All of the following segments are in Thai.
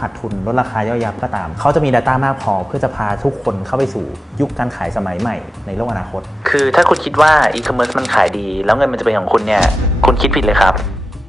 ขาดทุนลดราคาย่อยยับก็ตาม เขาจะมี Data มากพอเพื่อจะพาทุกคนเข้าไปสู่ยุคการขายสมัยใหม่ในโลกอนาคต คือถ้าคุณคิดว่าอีคอมเมิร์ซมันขายดี แล้วเงินมันจะเป็นของคุณเนี่ยคุณคิดผิดเลยครับ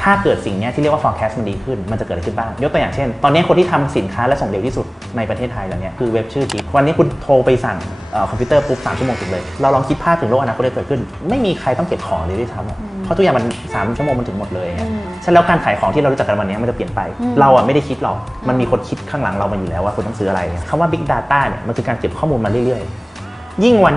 ถ้าเกิดสิ่งเนี้ยที่เรียกว่า forecast มันดีขึ้น มันจะเกิดอะไรขึ้นบ้าง ยกตัวอย่างเช่น ตอนนี้คนที่ทำสินค้าและส่งเร็วที่สุดในประเทศไทยแล้วเนี่ยคือเว็บชื่อทิปวันนี้คุณโทรไปสั่งเอ่อคอมพิวเตอร์ปุ๊บสามชั่วโมงถึงเลย เราลองคิดภาพถึงโลกอนาคตที่เกิดขึ้น ไม่มีใครต้องเก็บของเลยด้วยซ้ำอะ เพราะทุกอย่างมันสามชั่วโมงมันถึงหมดเลยไงฉะนันแล้วการขายของที่เรารู้จักกันวันนี้มันจะเปลี่ยนไป เราอะไม่ได้คิดหรอกมันมีคนคิดข้างหลังเรามาอยู่แล้วว่าคุณต้องซื้ออะไรคำว่า big data เนี่ยมันคือการเก็บข้อมูลมาเรื่อยๆยิ่งวัน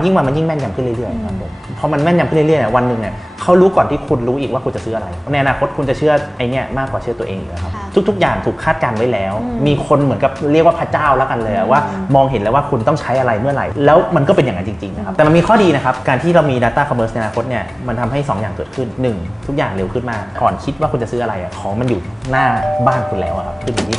ยิ่งวันมันยิ่งแม่นยำขึ้นเรื่อยๆครับผมพอมันแม่นยำขึ้นเรื่อยๆเนี่ยวันหนึ่งเนี่ย เขารู้ก่อนที่คุณรู้อีกว่าคุณจะซื้ออะไร ในอนาคตคุณจะเชื่อไอเนี่ยมากกว่าเชื่อตัวเองอยู่แล้วครับ ค่ะทุก ๆ อย่างถูกคาดการณ์ไว้แล้ว มีคนเหมือนกับเรียกว่าพระเจ้าแล้วกันเลยอะว่า มองเห็นแล้วว่าคุณต้องใช้อะไรเมื่อไหร่ แล้วมันก็เป็นอย่างนั้นจริงๆนะครับ แต่มันมีข้อดีนะครับ การที่เรามี Data Commerce ในอนาคตเนี่ย มันทำให้ 2 อย่างเกิดขึ้น 1 ทุกอย่างเร็วขึ้นมาก ก่อนคิดว่าคุณจะซื้ออะไรอะของมันอยู่หน้าบ้านคุณแล้วอะครับ คืออย่างที่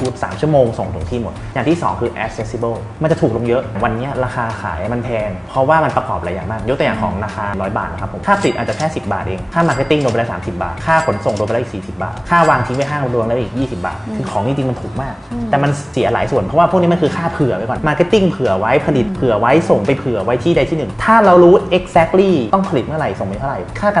พูด 3 ชั่วโมงส่งถึงที่หมด อย่างที่ 2 คือ accessible มันจะถูกลงเยอะ วันเนี้ยราคาขายมันแพง เพราะว่ามันประกอบหลายอย่างมาก ยกตัวอย่างของราคา 100 บาทนะครับผม ค่าผลิตอาจจะแค่ 10 บาทเองค่า marketing รวมไปแล้ว30บาท ค่าขนส่งรวมไปแล้วอีก40บาท ค่าวางทิ้งไว้ห้างรวมแล้วอีก20บาท คือของจริงๆมันถูกมาก แต่มันเสียหลายส่วน เพราะว่าพวกนี้มันคือค่าเผื่อไว้ก่อน marketing เผื่อไว้ ผลิตเผื่อไว้ ส่งไปเผื่อไว้ที่ใดที่หนึ่ง ถ้าเรารู้ exactly ต้องผลิตเมื่อไหร่ ส่งไปเท่าไหร่ ค่ากา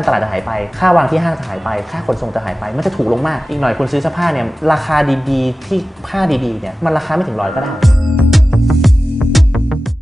รตลาดจะหายไป ค่าวางที่ห้างจะหายไป ค่าขนส่งจะหายไป มันจะถูกลงมาก อีกหน่อยคุณซื้อเสื้อผ้าเนี่ยราคาดีๆ ที่ผ้าดีๆเนี่ยมันราคาไม่ถึงร้อยก็ได้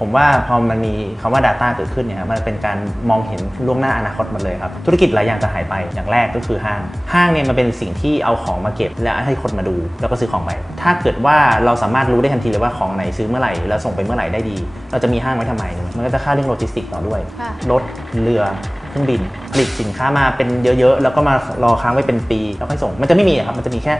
ผมว่าพอมันมีคำว่า Data เกิดขึ้นเนี่ยมันเป็นการมองเห็นล่วงหน้าอนาคตหมดเลยครับ ธุรกิจหลายอย่างจะหายไปอย่างแรกก็คือห้าง ห้างเนี่ยมันเป็นสิ่งที่เอาของมาเก็บ และให้คนมาดู แล้วก็ซื้อของไป ถ้าเกิดว่าเราสามารถรู้ได้ทันทีเลยว่าของไหนซื้อเมื่อไหร่แล้วส่งไปเมื่อไหร่ได้ดี เราจะมีห้างไว้ทำไม มันก็จะค่าเรื่องโลจิสติกต่อด้วยค่ะรถเรือเครื่องบิน ผลิตสินค้ามาเป็นเยอะๆ แล้วก็มารอค้างไว้เป็นปีแล้วค่อยส่ง มันจะไม่มีครับ มันจะมีแค่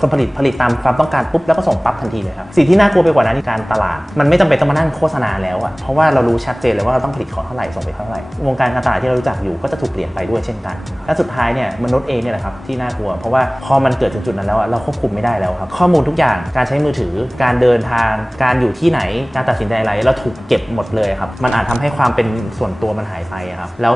คนผลิตผลิตตามความต้องการปุ๊บแล้วก็ส่งปั๊บทันทีเลยครับ สิ่งที่น่ากลัวไปกว่านั้นคือการตลาด มันไม่จำเป็นต้องมานั่งโฆษณาแล้วอะเพราะว่าเรารู้ชัดเจนเลยว่าเราต้องผลิตของเท่าไหร่ส่งไปเท่าไหร่ วงการการตลาดที่เรารู้จักอยู่ก็จะถูกเปลี่ยนไปด้วยเช่นกัน และสุดท้ายเนี่ยมนุษย์เองเนี่ยแหละครับที่น่ากลัว เพราะว่าพอมันเกิดถึงจุดนั้นแล้วอะเราควบคุมไม่ได้แล้วครับ ข้อมูลทุกอย่าง การใช้มือถือ การเดินทาง การอยู่ที่ไหน การตัดสินใจอะไรเราถูกเก็บหมดเลยครับ มันอาจทำให้ความเป็นส่วนตัวมันหายไปครับ แล้ว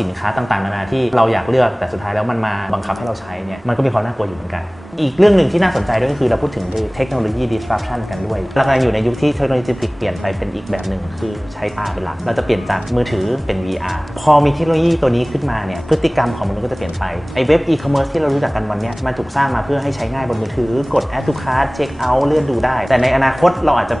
สินค้าต่างๆนานาที่เราอยากเลือกแต่สุดท้ายแล้วมันมาบังคับให้เราใช้เนี่ยมันก็มีความน่ากลัวอยู่เหมือนกัน อีกเรื่องหนึ่งที่น่าสนใจด้วยก็คือเราพูดถึงเทคโนโลยี disruption กันด้วยเรากำลังอยู่ในยุคที่เทคโนโลยีพลิกเปลี่ยนไปเป็นอีกแบบหนึ่งคือใช้ตาเป็นหลักเราจะเปลี่ยนจากมือถือเป็น VR พอมีเทคโนโลยีตัวนี้ขึ้นมาเนี่ยพฤติกรรมของมนุษย์ก็จะเปลี่ยนไปไอเว็บอีคอมเมิร์ซที่เรารู้จักกันวันนี้มันถูกสร้างมาเพื่อให้ใช้ง่ายบนมือถือกด add to cart เช็คเอาท์เลื่อนดูได้ แต่ในอนาคตเราอาจจะ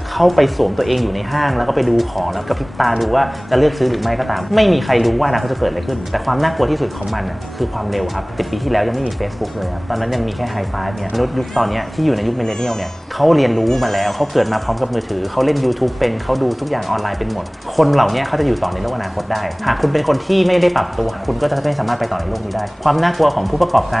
เข้าไปสวมตัวเองอยู่ในห้าง แล้วก็ไปดูของแล้วกระพริบตาดูว่าจะเลือกซื้อหรือไม่ก็ตาม ไม่มีใครรู้ว่าอนาคตจะเกิดอะไรขึ้น แต่ความน่ากลัวที่สุดของมันน่ะคือความเร็วครับ10 ปีที่แล้วยังไม่มี Facebook เลยครับตอนนั้นยังมีแค่ไฮไฟเนี่ยนุษย์ยุคตอนนี้ที่อยู่ในยุคมิเลเนียลเนี่ยเขาเรียนรู้มาแล้วเขาเกิดมาพร้อมกับมือถือเขาเล่น YouTube เป็นเขาดูทุกอย่างออนไลน์เป็นหมด คนเหล่านี้เขาจะอยู่ต่อในโลกอนาคตได้ หากคุณเป็นคนที่ไม่ได้ปรับตัว คุณก็จะไม่สามารถไปต่อในโลกนี้ได้ ความน่ากลัวของผู้ประกอบการ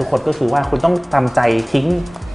ทุกคนก็คือว่าคุณต้องทำใจทิ้ง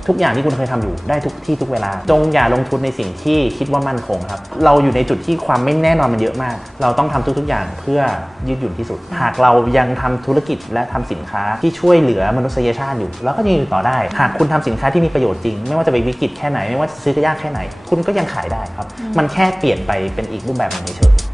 ทุกอย่างที่คุณเคยทำอยู่ได้ทุกที่ทุกเวลา จงอย่าลงทุนในสิ่งที่คิดว่ามั่นคงครับ เราอยู่ในจุดที่ความไม่แน่นอนมันเยอะมาก เราต้องทำทุกๆอย่างเพื่อยืดหยุ่นที่สุด หากเรายังทำธุรกิจและทำสินค้าที่ช่วยเหลือมนุษยชาติอยู่เราก็ยังอยู่ต่อได้ หากคุณทำสินค้าที่มีประโยชน์จริง ไม่ว่าจะไปวิกฤตแค่ไหนไม่ว่าจะซื้อก็ยากแค่ไหน คุณก็ยังขายได้ครับ มันแค่เปลี่ยนไปเป็นอีกรูปแบบหนึ่งเฉย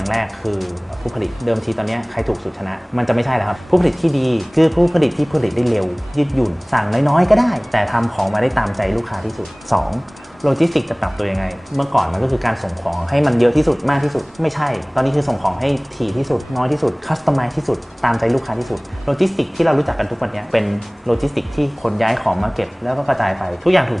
อย่างแรกคือผู้ผลิตเดิมทีตอนนี้ใครถูกสุดชนะ มันจะไม่ใช่แล้วครับ ผู้ผลิตที่ดีคือผู้ผลิตที่ผลิตได้เร็ว ยืดหยุ่น สั่งน้อยๆก็ได้ แต่ทำของมาได้ตามใจลูกค้าที่สุด 2. โลจิสติกจะปรับตัวยังไง เมื่อก่อนมันก็คือการส่งของให้มันเยอะที่สุดมากที่สุด ไม่ใช่ ตอนนี้คือส่งของให้ถี่ที่สุด น้อยที่สุด คัสตอมไมที่สุด ตามใจลูกค้าที่สุด โลจิสติกที่เรารู้จักกันทุกวันนี้เป็นโลจิสติกที่ขนย้ายของมาเก็บ แล้วก็กระจายไป ทุกอย่างถูก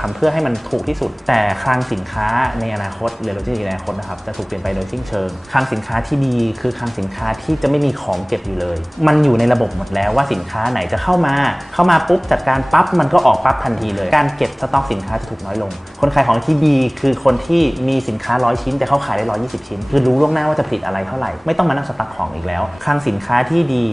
ทำเพื่อให้มันถูกที่สุด แต่คลังสินค้าในอนาคตหรือโลจิสติกในอนาคตนะครับจะถูกเปลี่ยนไปโดยสิ้นเชิง คลังสินค้าที่ดีคือคลังสินค้าที่จะไม่มีของเก็บอยู่เลย มันอยู่ในระบบหมดแล้วว่าสินค้าไหนจะเข้ามา เข้ามาปุ๊บจัดการปั๊บมันก็ออกปั๊บทันทีเลย การเก็บสต็อกสินค้าจะถูกน้อยลง คนขายของที่ดีคือคนที่มีสินค้าร้อยชิ้น แต่เขาขายได้ร้อยี่สิบชิ้น คือรู้ล่วงหน้าว่าจะผลิตอะไรเท่าไหร่ ไม่ต้องมานั่งสต็อกของอีกแล้วคลังสินค้าที่ดี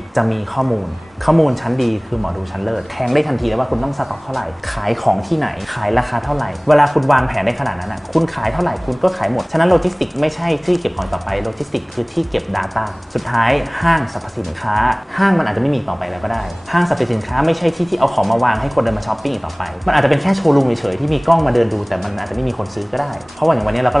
จะมีข้อมูล ข้อมูลชั้นดีคือหมอดูชั้นเลิศแทงได้ทันทีเลยว่าคุณต้องสต็อกเท่าไหร่ ขายของที่ไหน ขายราคาเท่าไหร่ เวลาคุณวางแผนได้ขนาดนั้นอะคุณขายเท่าไหร่คุณก็ขายหมด ฉะนั้นโลจิสติกไม่ใช่ที่เก็บของต่อไปโลจิสติกคือที่เก็บ Data สุดท้ายห้างสรรพสินค้า ห้างมันอาจจะไม่มีต่อไปแล้วก็ได้ ห้างสรรพสินค้าไม่ใช่ที่ที่เอาของมาวางให้คนเดินมาช้อปปิ้งอีกต่อไป มันอาจจะเป็นแค่โชว์รูมเฉยๆที่มีกล้องมาเดินดูแต่มันอาจจะไม่มีคนซื้อก็ได้ เพราะว่าอย่างวันนี้เราก็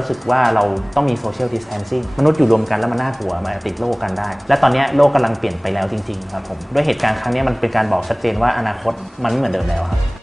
รู้สึกว่าเราต้องมีโซเชียลดิสแทนซิ่งมนุษย์อยู่รวมกันแล้วมันน่ากลัวมาติดโรคกันได้ และตอนนี้โลกกำลังเปลี่ยนไปแล้วจริงๆครับผมด้วยเหตุการณ์ครั้งนี้มันเป็นการบอกชัดเจนว่าอนาคตมันไม่เหมือนเดิมแล้วครับ